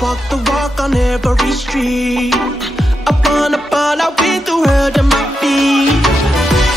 walk the walk on every street. I wanna ball out with the world at my feet.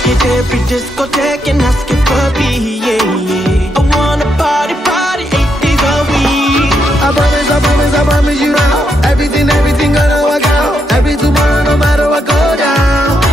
Hit every discotheque and ask it for me, yeah, yeah. I wanna party, party eight days a week. I promise, I promise, I promise you now. Everything, everything gonna work out. Every tomorrow, no matter what go down.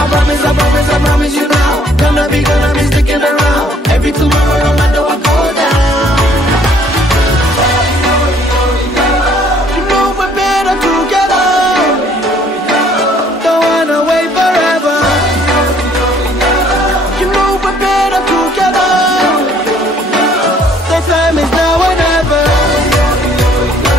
I promise, I promise, I promise you now. Gonna be, gonna be sticking around. Every tomorrow, no matter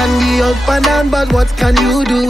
can be up and down, but what can you do?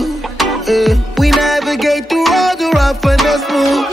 Eh, we navigate through all the rough and the smooth.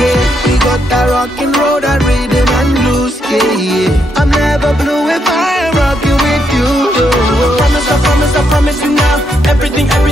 Yeah, we got that rock and roll, that rhythm and blues. Yeah, yeah. I'm never blue if I am rocking with you. I promise, I promise, I promise you now. Everything, everything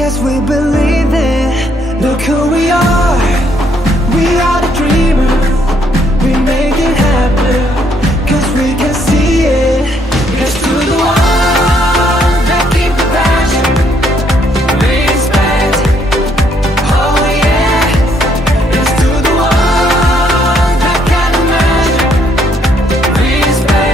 guess we believe it. Look who we are. We are the dreamers We make it happen.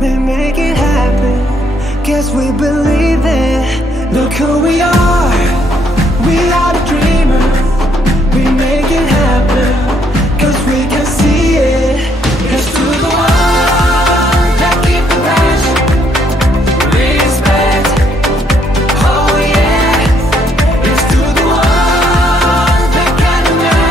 We make it happen. Guess we believe it. Look who we are. We are